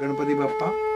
गणपती बाप्पा।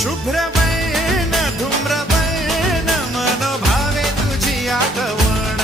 शुभ्रवैन धूम्रवैन मनोभावे तुझी आगवण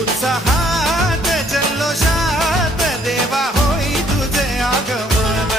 उत्साहात जल्लोषात देवा होई तुझे आगमन.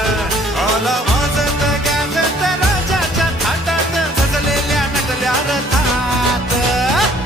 आला वाजत गाजत राजाच्या थाटात सजलेल्या नटल्या रथात.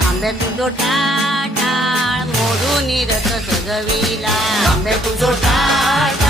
आंबे तुझो टाटाळ मोडून रथ सजविला. आंबे तुझो रथ